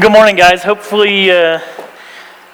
Well, good morning, guys. Hopefully, uh,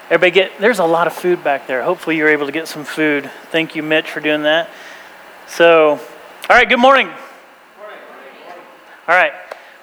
everybody get. There's a lot of food back there. Hopefully, you're able to get some food. Thank you, Mitch, for doing that. So, all right. Good morning. All right.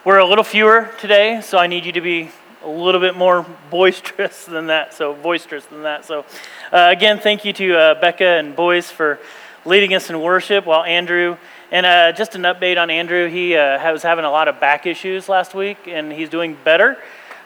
We're a little fewer today, so I need you to be a little bit more boisterous than that. So boisterous than that. So, uh, again, thank you to uh, Becca and boys for leading us in worship while Andrew and uh, just an update on Andrew. He uh, was having a lot of back issues last week, and he's doing better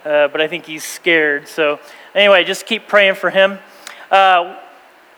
uh, but I think he's scared. So, anyway, just keep praying for him. Uh,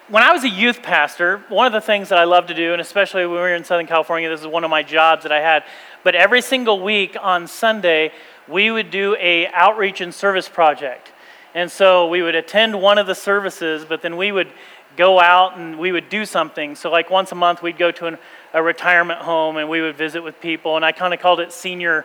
when I was a youth pastor, one of the things that I love to do, and especially when we were in Southern California, this is one of my jobs that I had. But every single week on Sunday, we would do a outreach and service project. And so we would attend one of the services, but then we would go out and we would do something. So, like once a month, we'd go to an, a retirement home and we would visit with people. And I kind of called it senior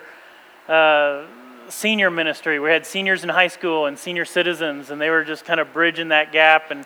uh, senior ministry. We had seniors in high school and senior citizens, and they were just kind of bridging that gap and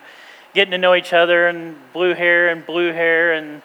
getting to know each other, and blue hair and blue hair, and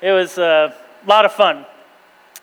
it was a lot of fun.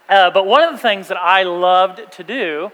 Uh, but one of the things that I loved to do,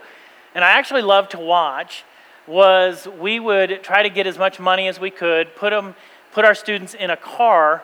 and I actually loved to watch, was we would try to get as much money as we could, put them, put our students in a car,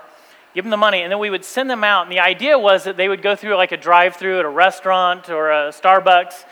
give them the money, and then we would send them out. And the idea was that they would go through like a drive-through at a restaurant or a Starbucks,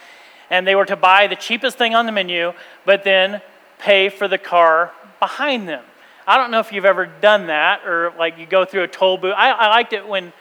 and they were to buy the cheapest thing on the menu, but then pay for the car behind them. I don't know if you've ever done that or like you go through a toll booth. I, I liked it when,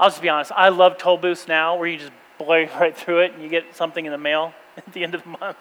I'll just be honest, I love toll booths now where you just blow right through it and you get something in the mail at the end of the month.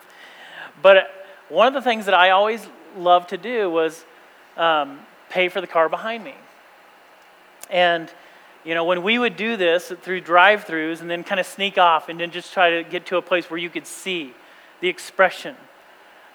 But one of the things that I always loved to do was um, pay for the car behind me. And you know, when we would do this through drive throughs and then kind of sneak off and then just try to get to a place where you could see the expression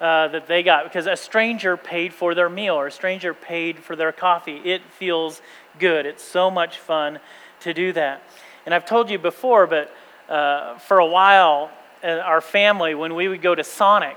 uh, that they got, because a stranger paid for their meal or a stranger paid for their coffee. It feels good. It's so much fun to do that. And I've told you before, but uh, for a while, uh, our family, when we would go to Sonic,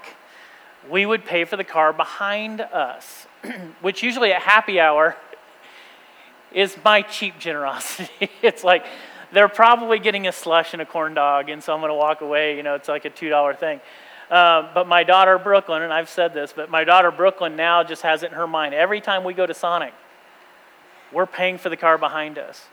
we would pay for the car behind us, which usually at happy hour is my cheap generosity. it's like they're probably getting a slush and a corn dog, and so I'm going to walk away. You know, it's like a $2 thing. Uh, but my daughter Brooklyn, and I've said this, but my daughter Brooklyn now just has it in her mind. Every time we go to Sonic, we're paying for the car behind us.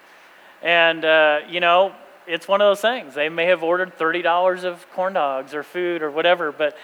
And, uh, you know, it's one of those things. They may have ordered $30 of corn dogs or food or whatever, but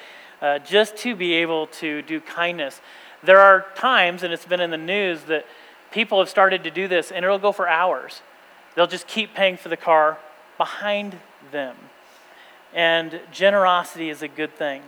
uh, just to be able to do kindness. There are times, and it's been in the news, that people have started to do this, and it'll go for hours. They'll just keep paying for the car behind them. And generosity is a good thing.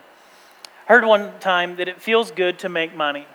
I heard one time that it feels good to make money.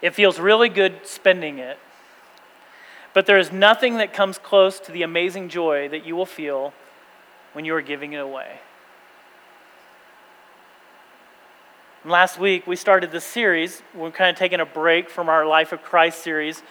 It feels really good spending it. But there is nothing that comes close to the amazing joy that you will feel when you are giving it away. Last week, we started this series. We're kind of taking a break from our Life of Christ series.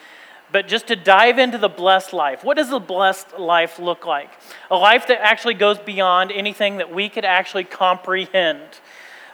But just to dive into the blessed life, what does the blessed life look like? A life that actually goes beyond anything that we could actually comprehend.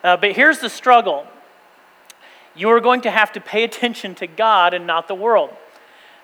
Uh, but here's the struggle you are going to have to pay attention to God and not the world.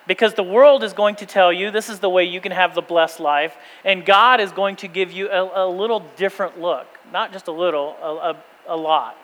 Because the world is going to tell you this is the way you can have the blessed life, and God is going to give you a, a little different look. Not just a little, a, a, a lot.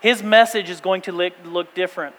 His message is going to look, different.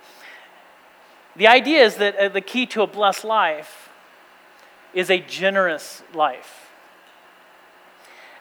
The idea is that uh, the key to a blessed life is a generous life.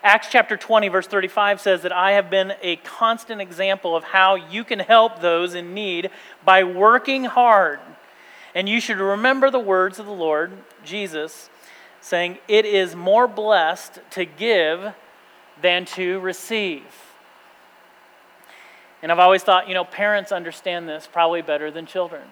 Acts chapter 20, verse 35 says that I have been a constant example of how you can help those in need by working hard. And you should remember the words of the Lord Jesus saying, It is more blessed to give than to receive. And I've always thought, you know, parents understand this probably better than children.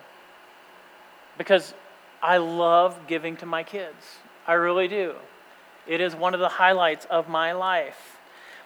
Because I love giving to my kids. I really do. It is one of the highlights of my life.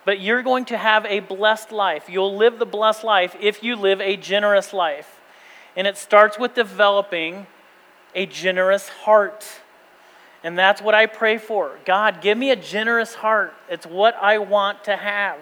But you're going to have a blessed life. You'll live the blessed life if you live a generous life. And it starts with developing a generous heart. And that's what I pray for. God, give me a generous heart. It's what I want to have.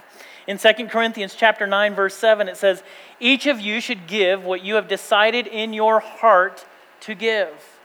In 2 Corinthians chapter 9 verse 7 it says, "Each of you should give what you have decided in your heart to give,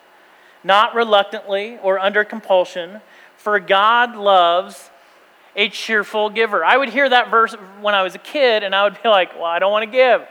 not reluctantly or under compulsion, for God loves a cheerful giver. I would hear that verse when I was a kid, and I would be like, well, I don't want to give.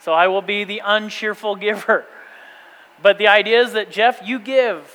So I will be the uncheerful giver. But the idea is that, Jeff, you give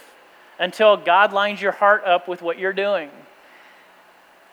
until God lines your heart up with what you're doing.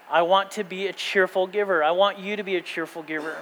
I want to be a cheerful giver. I want you to be a cheerful giver.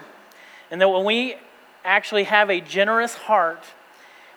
And that when we actually have a generous heart,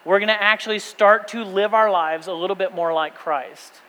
we're going to actually start to live our lives a little bit more like Christ,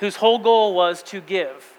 whose whole goal was to give.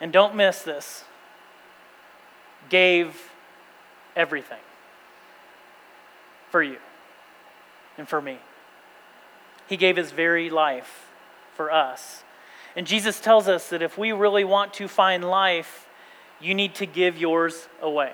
And don't miss this gave everything for you and for me. He gave his very life for us. And Jesus tells us that if we really want to find life, you need to give yours away.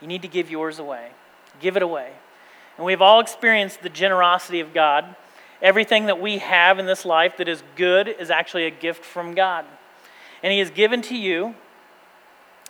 You need to give yours away. Give it away. And we've all experienced the generosity of God. Everything that we have in this life that is good is actually a gift from God. And He has given to you,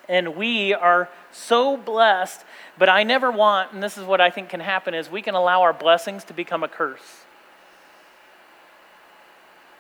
and we are so blessed. But I never want, and this is what I think can happen, is we can allow our blessings to become a curse.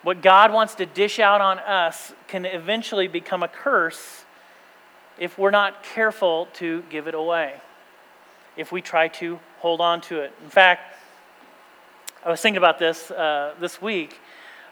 What God wants to dish out on us can eventually become a curse if we're not careful to give it away, if we try to hold on to it. In fact, I was thinking about this uh, this week,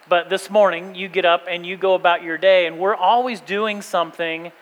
but this morning you get up and you go about your day, and we're always doing something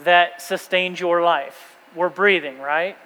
that sustains your life. We're breathing, right?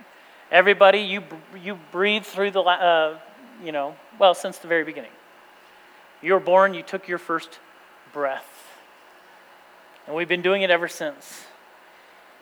Everybody, you, you breathe through the, uh, you know, well, since the very beginning. You were born, you took your first breath. And we've been doing it ever since.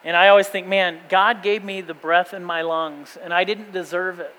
And I always think, man, God gave me the breath in my lungs, and I didn't deserve it.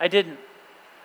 I didn't.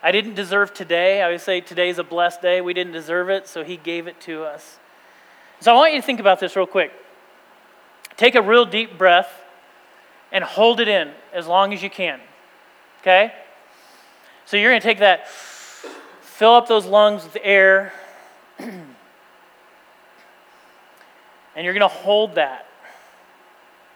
I didn't deserve today. I would say today's a blessed day. We didn't deserve it, so He gave it to us. So I want you to think about this real quick. Take a real deep breath and hold it in as long as you can. Okay? So you're going to take that, fill up those lungs with air, and you're going to hold that.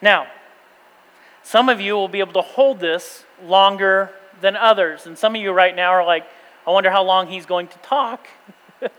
Now, some of you will be able to hold this longer than others. And some of you right now are like, I wonder how long he's going to talk. but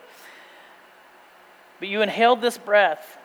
you inhaled this breath.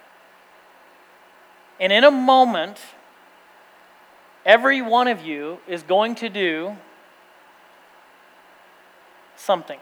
And in a moment, every one of you is going to do something.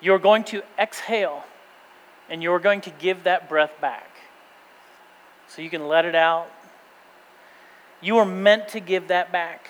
You're going to exhale and you're going to give that breath back. So you can let it out. You are meant to give that back,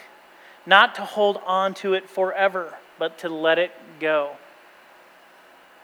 not to hold on to it forever, but to let it go.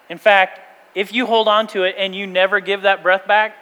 In fact, if you hold on to it and you never give that breath back,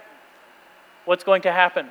what's going to happen?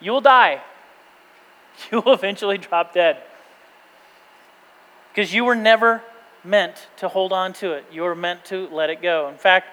You will die. You will eventually drop dead. Because you were never meant to hold on to it. You were meant to let it go. In fact,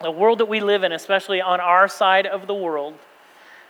the world that we live in, especially on our side of the world,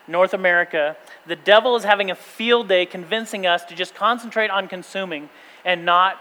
North America, the devil is having a field day convincing us to just concentrate on consuming and not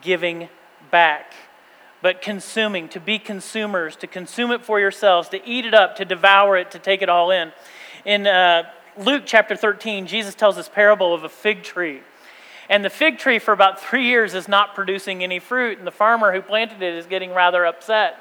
giving back but consuming, to be consumers, to consume it for yourselves, to eat it up, to devour it, to take it all in. In uh, Luke chapter 13, Jesus tells this parable of a fig tree. And the fig tree, for about three years, is not producing any fruit, and the farmer who planted it is getting rather upset.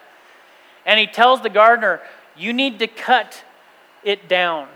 And he tells the gardener, You need to cut it down.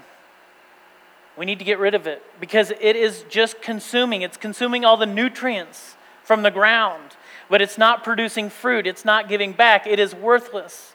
We need to get rid of it because it is just consuming. It's consuming all the nutrients from the ground but it's not producing fruit, it's not giving back, it is worthless.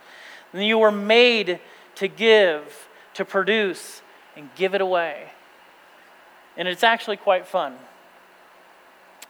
And you were made to give, to produce, and give it away. And it's actually quite fun.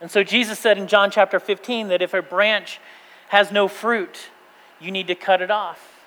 And so Jesus said in John chapter 15 that if a branch has no fruit, you need to cut it off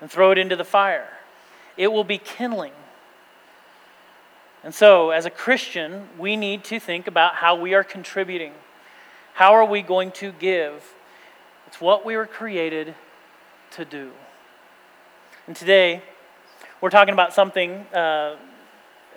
and throw it into the fire. It will be kindling. And so, as a Christian, we need to think about how we are contributing how are we going to give? It's what we were created to do. And today, we're talking about something, uh,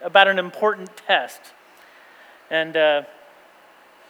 about an important test. And uh,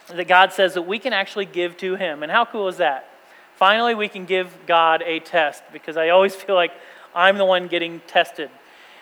that God says that we can actually give to Him. And how cool is that? Finally, we can give God a test because I always feel like I'm the one getting tested.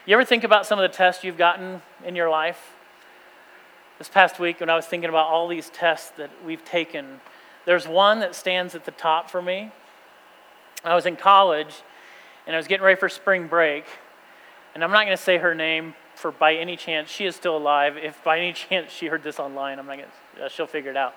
You ever think about some of the tests you've gotten in your life? This past week when I was thinking about all these tests that we've taken, there's one that stands at the top for me. I was in college and I was getting ready for spring break. And I'm not going to say her name for by any chance she is still alive. If by any chance she heard this online, I'm not going to, uh, she'll figure it out.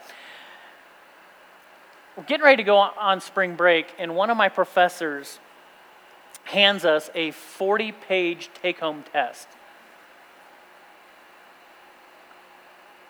We're getting ready to go on spring break, and one of my professors hands us a 40 page take home test.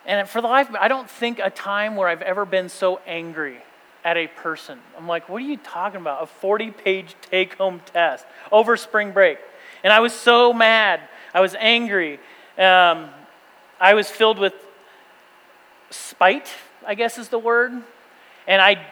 And for the life, I don't think a time where I've ever been so angry at a person. I'm like, what are you talking about? A 40 page take home test over spring break. And I was so mad. I was angry. Um, I was filled with spite, I guess is the word. And I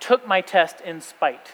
took my test in spite.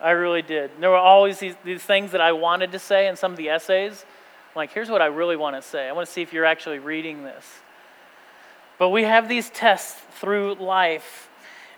I really did. There were always these, these things that I wanted to say in some of the essays. I'm like, here's what I really want to say. I want to see if you're actually reading this. But we have these tests through life.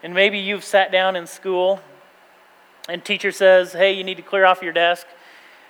And maybe you've sat down in school and teacher says, "Hey, you need to clear off your desk."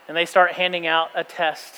And they start handing out a test.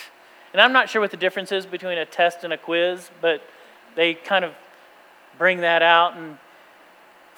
And I'm not sure what the difference is between a test and a quiz, but they kind of bring that out and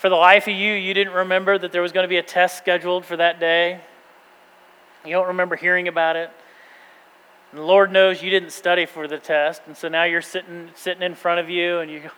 for the life of you, you didn't remember that there was going to be a test scheduled for that day. You don't remember hearing about it. And the Lord knows you didn't study for the test, and so now you're sitting sitting in front of you and you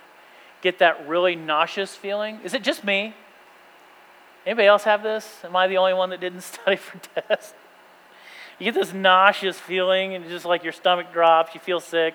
get that really nauseous feeling. Is it just me? Anybody else have this? Am I the only one that didn't study for tests? You get this nauseous feeling, and just like your stomach drops, you feel sick,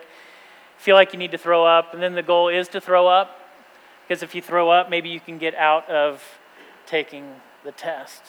feel like you need to throw up, and then the goal is to throw up. Because if you throw up, maybe you can get out of taking the test.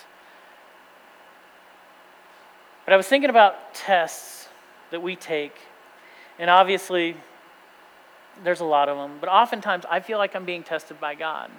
But I was thinking about tests that we take. And obviously, there's a lot of them, but oftentimes I feel like I'm being tested by God.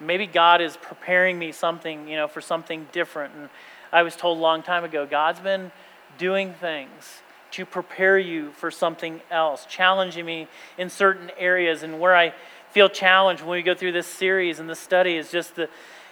Maybe God is preparing me something, you know, for something different. And I was told a long time ago, God's been doing things to prepare you for something else, challenging me in certain areas. And where I feel challenged when we go through this series and this study is just that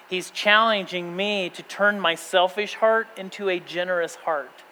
He's challenging me to turn my selfish heart into a generous heart.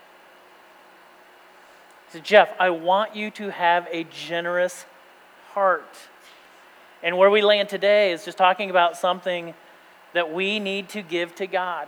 Said, Jeff, I want you to have a generous heart. And where we land today is just talking about something that we need to give to God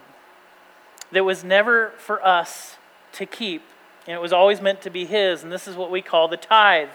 that was never for us to keep, and it was always meant to be His. And this is what we call the tithe,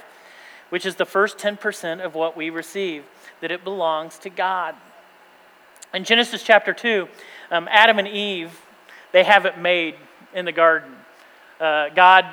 which is the first 10% of what we receive, that it belongs to God. In Genesis chapter 2, um, Adam and Eve, they have it made in the garden. Uh, God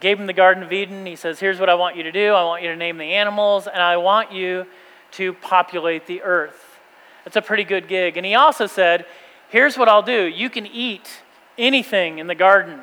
gave him the Garden of Eden. He says, Here's what I want you to do I want you to name the animals, and I want you to populate the earth. That's a pretty good gig. And he also said, Here's what I'll do you can eat anything in the garden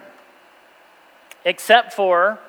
except for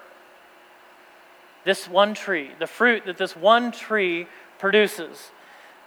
this one tree, the fruit that this one tree produces,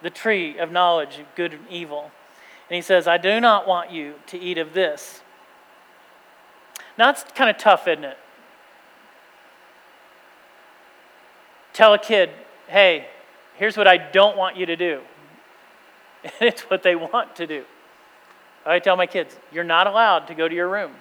the tree of knowledge of good and evil. And he says, I do not want you to eat of this. Now, that's kind of tough, isn't it? Tell a kid, hey, here's what I don't want you to do. And it's what they want to do. I tell my kids, you're not allowed to go to your room.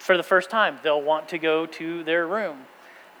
For the first time, they'll want to go to their room.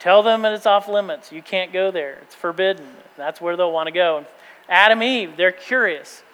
Tell them that it's off limits. You can't go there. It's forbidden. That's where they'll want to go. Adam, Eve, they're curious.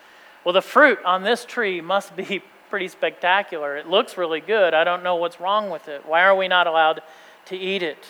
Well, the fruit on this tree must be pretty spectacular. It looks really good. I don't know what's wrong with it. Why are we not allowed to eat it?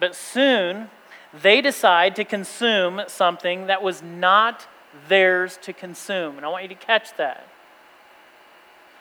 But soon, they decide to consume something that was not theirs to consume. And I want you to catch that.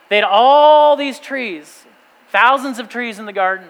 They had all these trees, thousands of trees in the garden,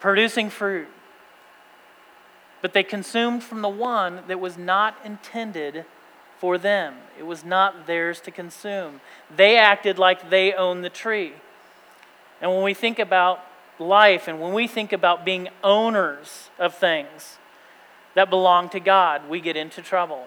producing fruit. But they consumed from the one that was not intended for them. It was not theirs to consume. They acted like they owned the tree. And when we think about life and when we think about being owners of things that belong to God, we get into trouble.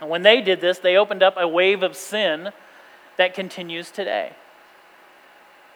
And when they did this, they opened up a wave of sin that continues today,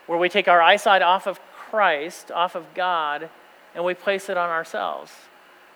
where we take our eyesight off of Christ, off of God, and we place it on ourselves.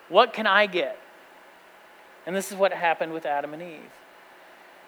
What can I get? And this is what happened with Adam and Eve.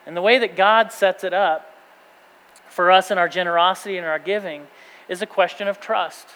And the way that God sets it up for us in our generosity and our giving is a question of trust.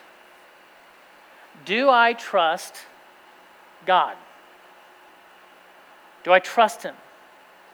Do I trust God? Do I trust Him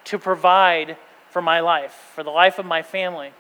to provide for my life, for the life of my family?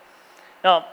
Now,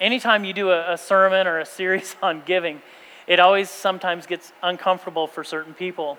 anytime you do a, a sermon or a series on giving, it always sometimes gets uncomfortable for certain people.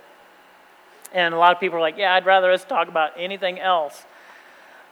And a lot of people are like, yeah, I'd rather us talk about anything else.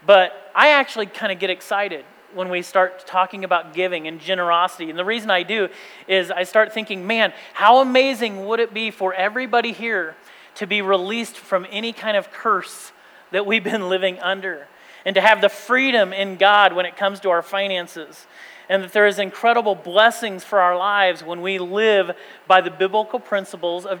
But I actually kind of get excited when we start talking about giving and generosity. And the reason I do is I start thinking, man, how amazing would it be for everybody here to be released from any kind of curse that we've been living under and to have the freedom in God when it comes to our finances. And that there is incredible blessings for our lives when we live by the biblical principles of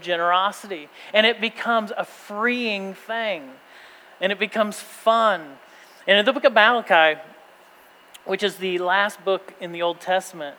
generosity. And it becomes a freeing thing. And it becomes fun. And in the book of Malachi, which is the last book in the Old Testament,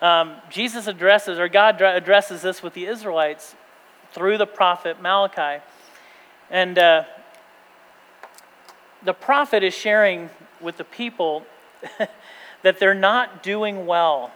um, Jesus addresses, or God addresses this with the Israelites through the prophet Malachi. And uh, the prophet is sharing with the people that they're not doing well,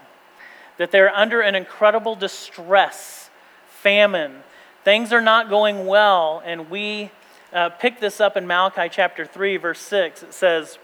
that they're under an incredible distress, famine. Things are not going well. And we uh, pick this up in Malachi chapter 3, verse 6. It says,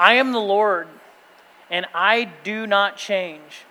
I am the Lord, and I do not change.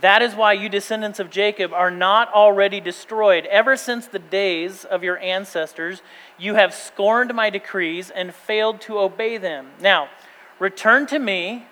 That is why you descendants of Jacob are not already destroyed. Ever since the days of your ancestors, you have scorned my decrees and failed to obey them. Now, return to me,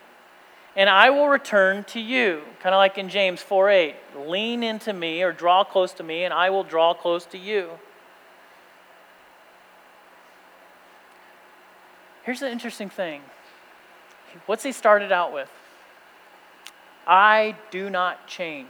and I will return to you. Kind of like in James 4 8. Lean into me or draw close to me, and I will draw close to you. Here's the interesting thing What's he started out with? I do not change.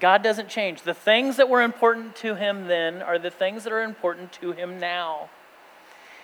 God doesn't change. The things that were important to him then are the things that are important to him now.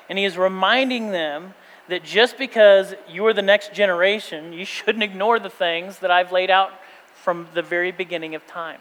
And he is reminding them that just because you are the next generation, you shouldn't ignore the things that I've laid out from the very beginning of time.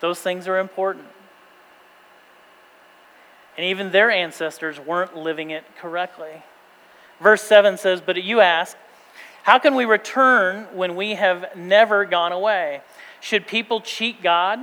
Those things are important. And even their ancestors weren't living it correctly. Verse 7 says, But you ask, how can we return when we have never gone away? Should people cheat God?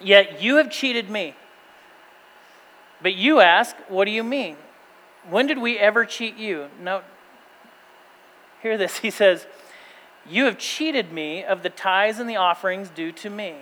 Yet you have cheated me. But you ask, What do you mean? When did we ever cheat you? No. Hear this. He says, You have cheated me of the tithes and the offerings due to me.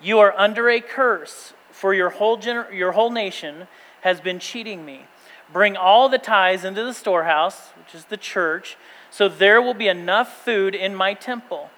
You are under a curse, for your whole, gener- your whole nation has been cheating me. Bring all the tithes into the storehouse, which is the church, so there will be enough food in my temple.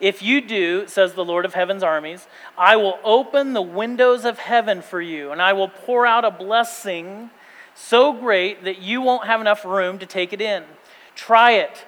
If you do, says the Lord of heaven's armies, I will open the windows of heaven for you, and I will pour out a blessing so great that you won't have enough room to take it in. Try it.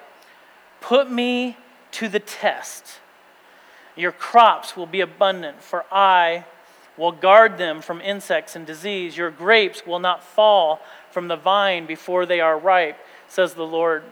Put me to the test. Your crops will be abundant, for I will guard them from insects and disease. Your grapes will not fall from the vine before they are ripe, says the Lord.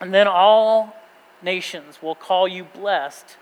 And then all nations will call you blessed,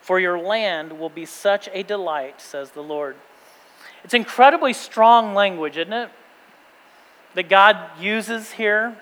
for your land will be such a delight, says the Lord. It's incredibly strong language, isn't it? That God uses here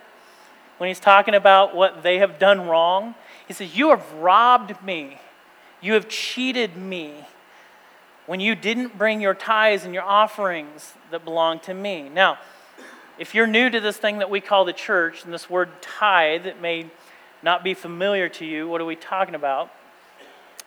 when he's talking about what they have done wrong. He says, You have robbed me, you have cheated me when you didn't bring your tithes and your offerings that belong to me. Now, if you're new to this thing that we call the church, and this word tithe, it may not be familiar to you, what are we talking about?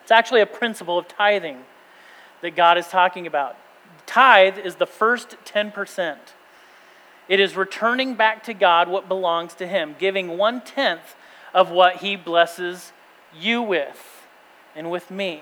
It's actually a principle of tithing that God is talking about. Tithe is the first 10%. It is returning back to God what belongs to Him, giving one tenth of what He blesses you with and with me.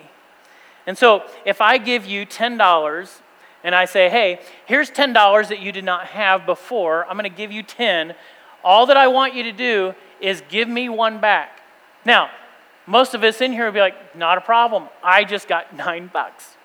And so if I give you $10 and I say, hey, here's $10 that you did not have before. I'm going to give you 10. All that I want you to do is give me one back. Now, most of us in here will be like, not a problem. I just got nine bucks.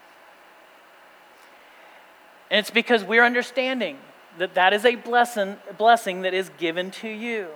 And it's because we're understanding that that is a blessing, blessing that is given to you.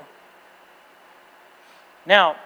Now,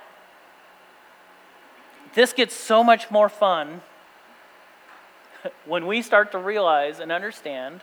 this gets so much more fun when we start to realize and understand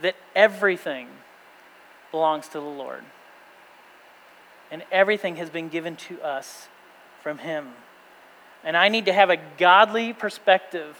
that everything belongs to the Lord and everything has been given to us from Him. And I need to have a godly perspective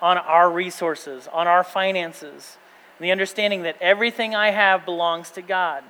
on our resources, on our finances, the understanding that everything I have belongs to God.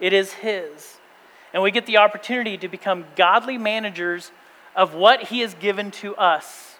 It is His. And we get the opportunity to become godly managers of what He has given to us.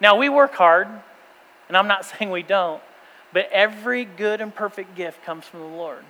Now, we work hard, and I'm not saying we don't, but every good and perfect gift comes from the Lord.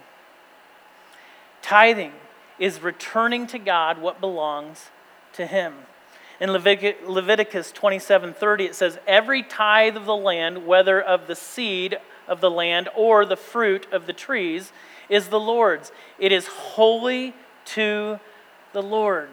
Tithing is returning to God what belongs to Him. In Leviticus 27:30 it says every tithe of the land whether of the seed of the land or the fruit of the trees is the Lord's. It is holy to the Lord.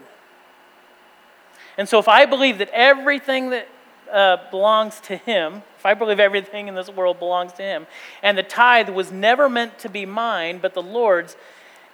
And so if I believe that everything that uh, belongs to Him, if I believe everything in this world belongs to Him, and the tithe was never meant to be mine but the Lord's,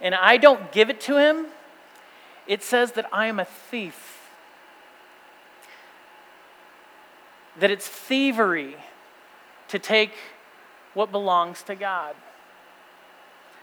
and I don't give it to Him, it says that I am a thief. That it's thievery to take what belongs to God.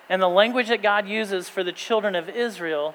And the language that God uses for the children of Israel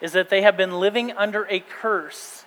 is that they have been living under a curse.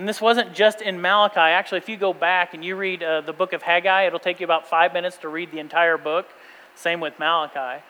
And this wasn't just in Malachi. Actually, if you go back and you read uh, the book of Haggai, it'll take you about five minutes to read the entire book. Same with Malachi.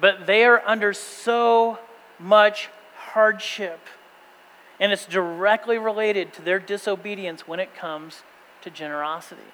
But they are under so much hardship. And it's directly related to their disobedience when it comes to generosity.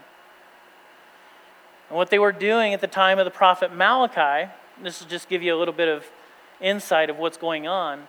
And what they were doing at the time of the prophet Malachi, this will just give you a little bit of insight of what's going on.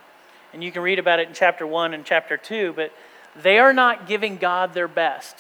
And you can read about it in chapter 1 and chapter 2, but they are not giving God their best.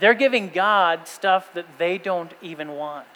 They're giving God stuff that they don't even want.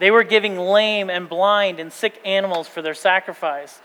They were giving lame and blind and sick animals for their sacrifice.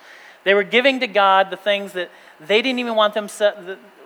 They were giving to God the things that they didn't even want, them,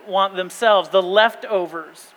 want themselves, the leftovers.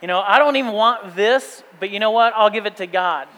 You know, I don't even want this, but you know what? I'll give it to God.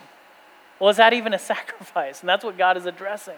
Well, is that even a sacrifice? And that's what God is addressing.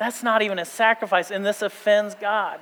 That's not even a sacrifice, and this offends God,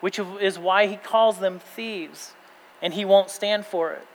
which is why he calls them thieves, and he won't stand for it.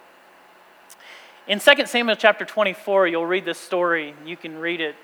In 2 Samuel chapter 24, you'll read this story. You can read it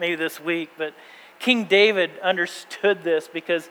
maybe this week, but King David understood this because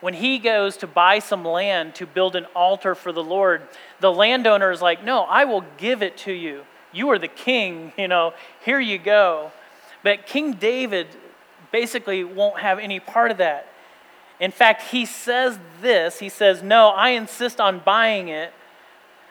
when he goes to buy some land to build an altar for the Lord, the landowner is like, No, I will give it to you. You are the king, you know, here you go. But King David basically won't have any part of that. In fact, he says this He says, No, I insist on buying it,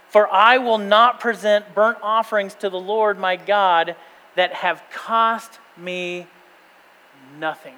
for I will not present burnt offerings to the Lord my God that have cost me nothing.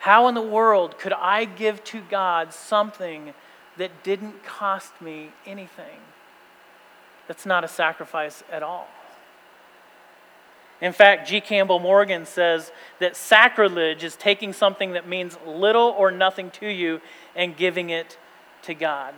How in the world could I give to God something that didn't cost me anything? That's not a sacrifice at all. In fact, G. Campbell Morgan says that sacrilege is taking something that means little or nothing to you and giving it to God.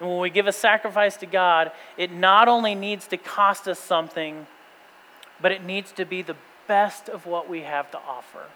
And when we give a sacrifice to God, it not only needs to cost us something, but it needs to be the best of what we have to offer.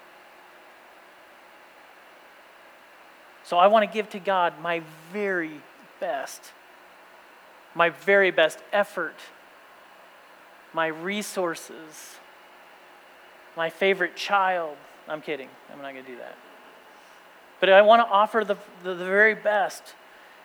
So I want to give to God my very best, my very best effort, my resources, my favorite child. I'm kidding. I'm not going to do that. But I want to offer the, the, the very best,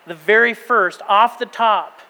the very first, off the top.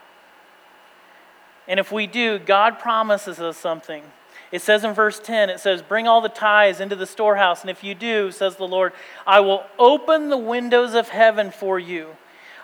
And if we do, God promises us something. It says in verse 10, it says, Bring all the tithes into the storehouse, and if you do, says the Lord, I will open the windows of heaven for you.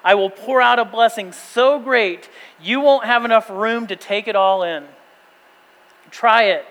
I will pour out a blessing so great you won't have enough room to take it all in. Try it.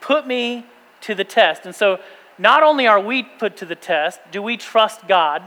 Put me to the test. And so, not only are we put to the test, do we trust God?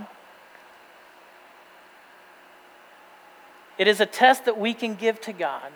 It is a test that we can give to God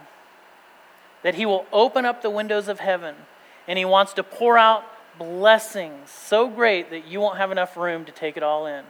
that He will open up the windows of heaven and He wants to pour out blessings so great that you won't have enough room to take it all in.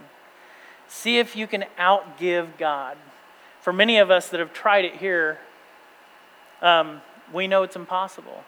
See if you can outgive God. For many of us that have tried it here, um, we know it's impossible.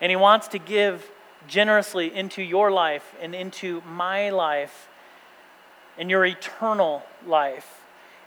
And He wants to give generously into your life and into my life and your eternal life.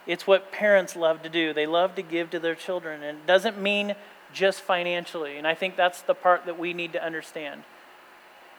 It's what parents love to do. They love to give to their children. And it doesn't mean just financially. And I think that's the part that we need to understand.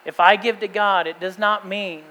If I give to God, it does not mean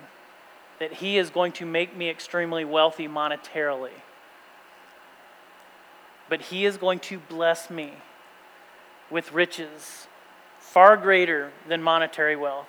that He is going to make me extremely wealthy monetarily, but He is going to bless me with riches far greater than monetary wealth.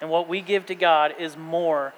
And what we give to God is more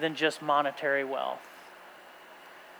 than just monetary wealth.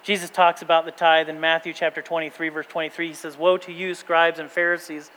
Jesus talks about the tithe in Matthew chapter 23, verse 23. He says, Woe to you, scribes and Pharisees,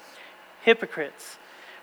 hypocrites!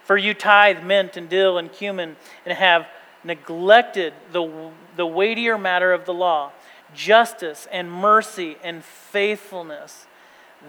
For you tithe mint and dill and cumin and have neglected the, the weightier matter of the law, justice and mercy and faithfulness.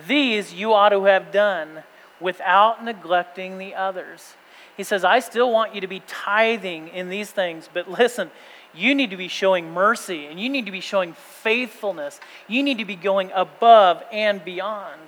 These you ought to have done without neglecting the others. He says, I still want you to be tithing in these things, but listen, you need to be showing mercy and you need to be showing faithfulness. You need to be going above and beyond,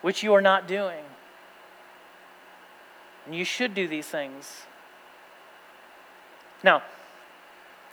which you are not doing. And you should do these things. Now,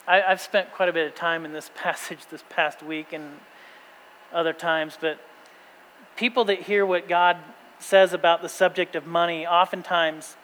I, have spent quite a bit of time in this passage this past week and other times, but people that hear what God says about the subject of money oftentimes,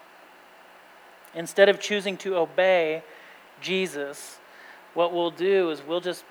instead of choosing to obey, Jesus, what we'll do is we'll just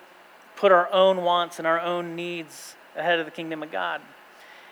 put our own wants and our own needs ahead of the kingdom of God.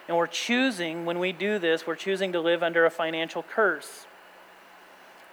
And we're choosing, when we do this, we're choosing to live under a financial curse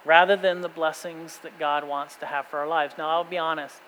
rather than the blessings that God wants to have for our lives. Now, I'll be honest.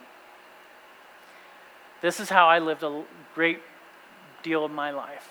This is how I lived a great deal of my life.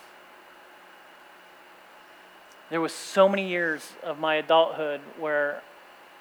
There was so many years of my adulthood where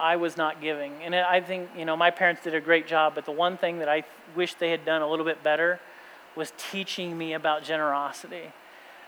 I was not giving. And I think, you know, my parents did a great job, but the one thing that I wish they had done a little bit better was teaching me about generosity.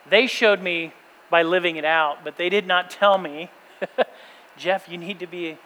They showed me by living it out, but they did not tell me, Jeff, you need to be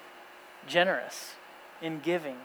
generous in giving.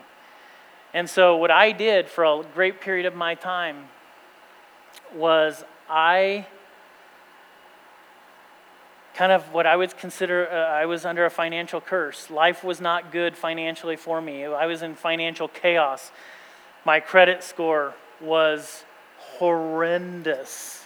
And so, what I did for a great period of my time was I kind of what I would consider uh, I was under a financial curse. Life was not good financially for me. I was in financial chaos. My credit score was horrendous.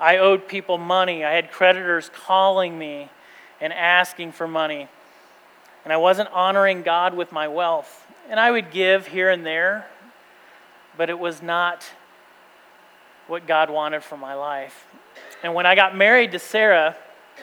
I owed people money. I had creditors calling me and asking for money. And I wasn't honoring God with my wealth. And I would give here and there, but it was not what God wanted for my life. And when I got married to Sarah,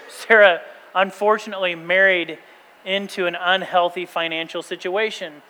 Sarah unfortunately married into an unhealthy financial situation.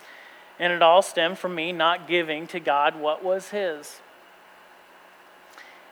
And it all stemmed from me not giving to God what was His.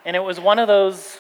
And it was one of those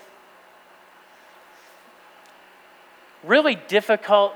really difficult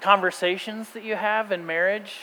conversations that you have in marriage.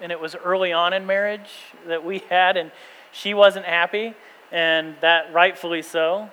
And it was early on in marriage that we had, and she wasn't happy, and that rightfully so.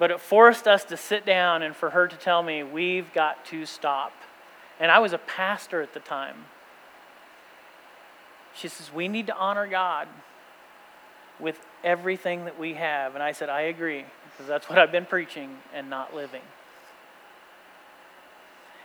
But it forced us to sit down and for her to tell me, we've got to stop. And I was a pastor at the time. She says, we need to honor God with everything that we have. And I said, I agree, because that's what I've been preaching and not living.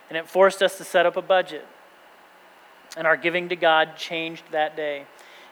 And it forced us to set up a budget. And our giving to God changed that day.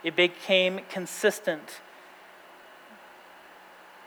It became consistent.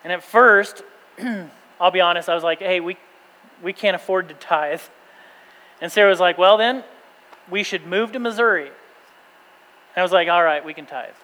And at first, I'll be honest, I was like, hey, we, we can't afford to tithe. And Sarah was like, well, then we should move to Missouri. And I was like, all right, we can tithe.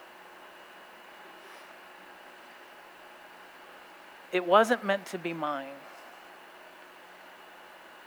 It wasn't meant to be mine.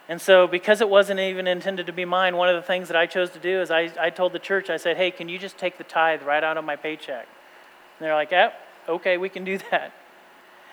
And so, because it wasn't even intended to be mine, one of the things that I chose to do is I, I told the church, I said, hey, can you just take the tithe right out of my paycheck? And they're like, yeah, okay, we can do that.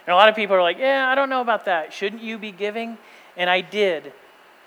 And a lot of people are like, yeah, I don't know about that. Shouldn't you be giving? And I did.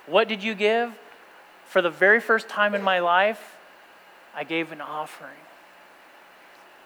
What did you give? For the very first time in my life, I gave an offering.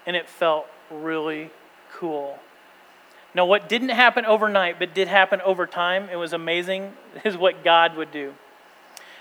And it felt really cool. Now, what didn't happen overnight, but did happen over time, it was amazing, is what God would do.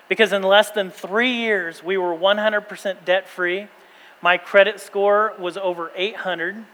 Because in less than three years, we were 100% debt free. My credit score was over 800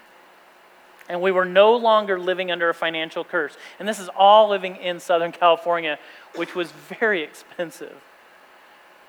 and we were no longer living under a financial curse. And this is all living in Southern California, which was very expensive.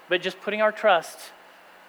But just putting our trust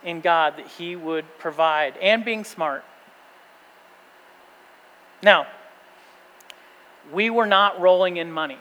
in God that He would provide and being smart. Now, we were not rolling in money,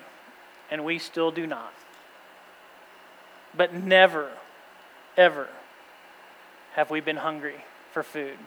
and we still do not. But never, ever have we been hungry for food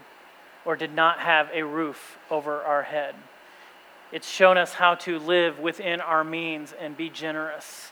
or did not have a roof over our head. It's shown us how to live within our means and be generous.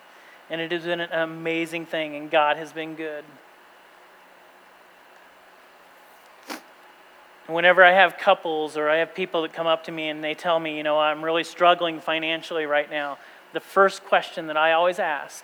And it has been an amazing thing, and God has been good. Whenever I have couples or I have people that come up to me and they tell me, you know, I'm really struggling financially right now, the first question that I always ask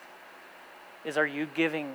is, Are you giving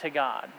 to God?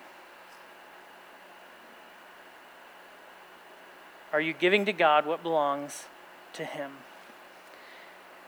Are you giving to God what belongs to Him?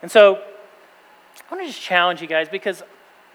And so, I want to just challenge you guys because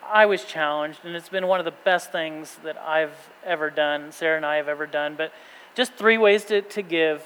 I was challenged, and it's been one of the best things that I've ever done, Sarah and I have ever done. But just three ways to, to give.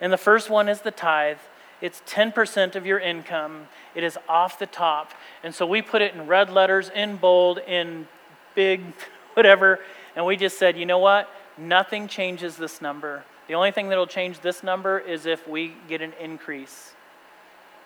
And the first one is the tithe. It's 10% of your income. It is off the top. And so we put it in red letters, in bold, in big, whatever. And we just said, you know what? Nothing changes this number. The only thing that will change this number is if we get an increase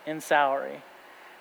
in salary.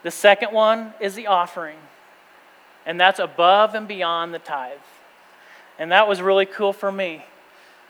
The second one is the offering, and that's above and beyond the tithe. And that was really cool for me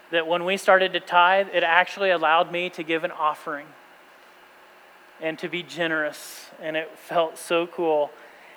that when we started to tithe, it actually allowed me to give an offering and to be generous. And it felt so cool.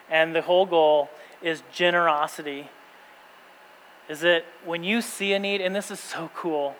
And the whole goal is generosity. Is that when you see a need, and this is so cool,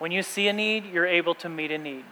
when you see a need, you're able to meet a need.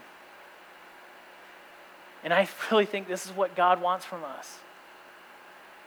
And I really think this is what God wants from us.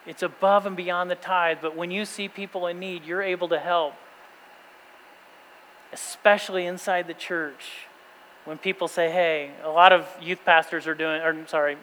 It's above and beyond the tithe, but when you see people in need, you're able to help especially inside the church, when people say, hey, a lot of youth pastors are doing, or sorry,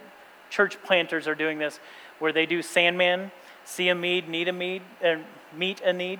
church planters are doing this, where they do Sandman, see a need, need a need, and meet a need.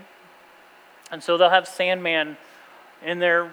And so they'll have Sandman in their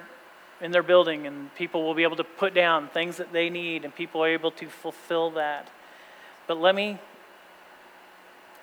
in their building, and people will be able to put down things that they need, and people are able to fulfill that. But let me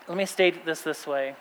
let me state this this way.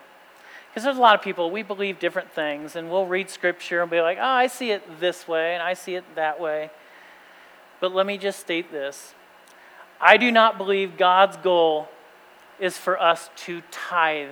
Because there's a lot of people, we believe different things, and we'll read scripture and be like, oh, I see it this way, and I see it that way. But let me just state this I do not believe God's goal is for us to tithe.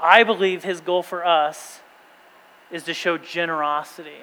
I believe his goal for us is to show generosity,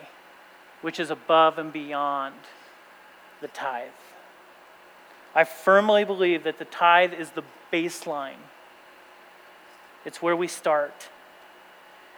which is above and beyond the tithe. I firmly believe that the tithe is the baseline it's where we start.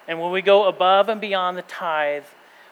And when we go above and beyond the tithe,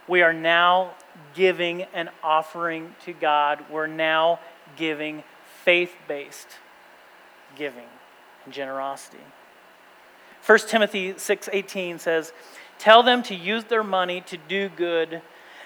we are now giving an offering to God. We're now giving faith based giving and generosity. 1 Timothy 6:18 says, "Tell them to use their money to do good.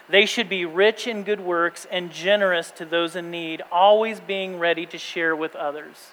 They should be rich in good works and generous to those in need, always being ready to share with others."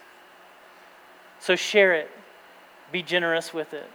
So share it. Be generous with it.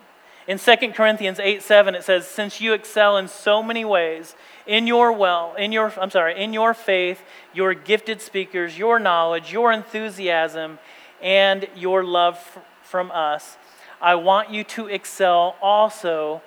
In 2 Corinthians 8 7, it says, Since you excel in so many ways, in your well, in your I'm sorry, in your faith, your gifted speakers, your knowledge, your enthusiasm, and your love f- from us, I want you to excel also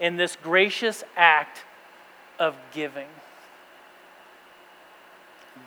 in this gracious act of giving.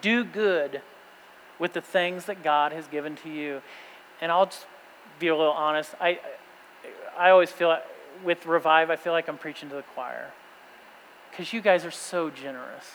Do good with the things that God has given to you. And I'll just be a little honest, I, I always feel with Revive, I feel like I'm preaching to the choir. Because you guys are so generous.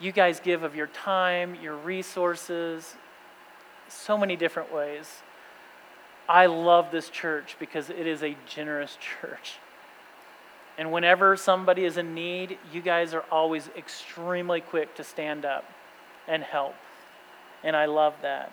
You guys give of your time, your resources, so many different ways. I love this church because it is a generous church. And whenever somebody is in need, you guys are always extremely quick to stand up and help. And I love that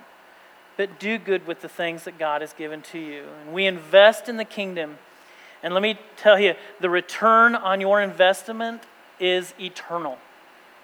but do good with the things that God has given to you. And we invest in the kingdom. And let me tell you, the return on your investment is eternal.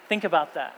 Think about that.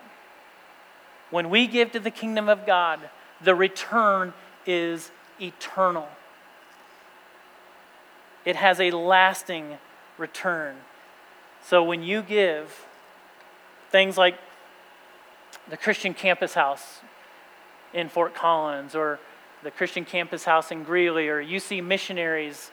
When we give to the kingdom of God, the return is eternal. It has a lasting return. So when you give, things like the Christian Campus House, in Fort Collins or the Christian Campus House in Greeley, or you see missionaries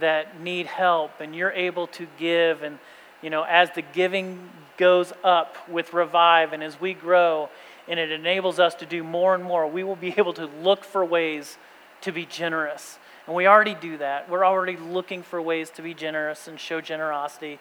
that need help and you're able to give and you know as the giving goes up with revive and as we grow and it enables us to do more and more we will be able to look for ways to be generous And we already do that. We're already looking for ways to be generous and show generosity.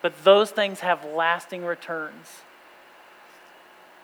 But those things have lasting returns.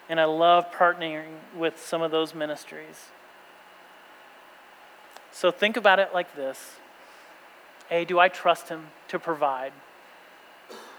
And I love partnering with some of those ministries. So think about it like this A, do I trust Him to provide?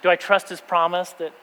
Do I trust His promise that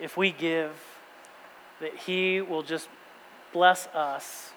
if we give, that He will just bless us?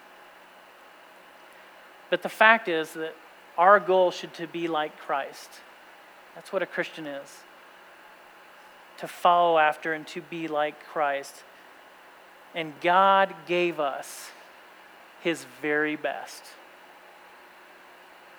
But the fact is that our goal should to be like Christ. That's what a Christian is. To follow after and to be like Christ. And God gave us his very best.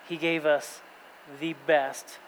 He gave us the best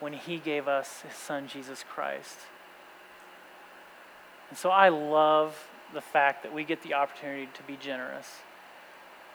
when he gave us his son Jesus Christ. And so I love the fact that we get the opportunity to be generous.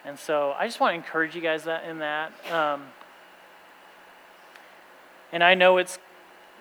And so I just want to encourage you guys that in that. Um, and I know it's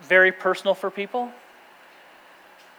very personal for people,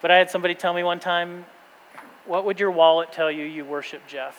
but I had somebody tell me one time, What would your wallet tell you you worship Jeff?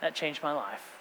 That changed my life.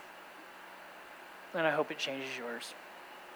And I hope it changes yours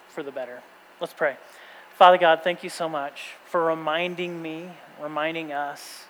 for the better. Let's pray. Father God, thank you so much for reminding me, reminding us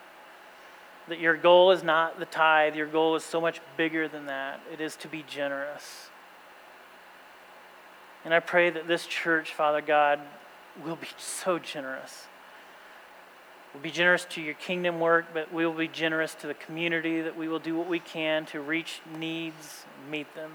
that your goal is not the tithe, your goal is so much bigger than that. It is to be generous. And I pray that this church, Father God, will be so generous. We'll be generous to your kingdom work, but we will be generous to the community, that we will do what we can to reach needs, meet them.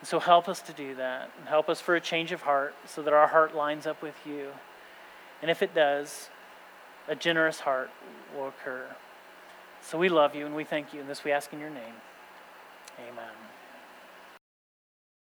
And so help us to do that, and help us for a change of heart so that our heart lines up with you. And if it does, a generous heart will occur. So we love you and we thank you, and this we ask in your name. Amen.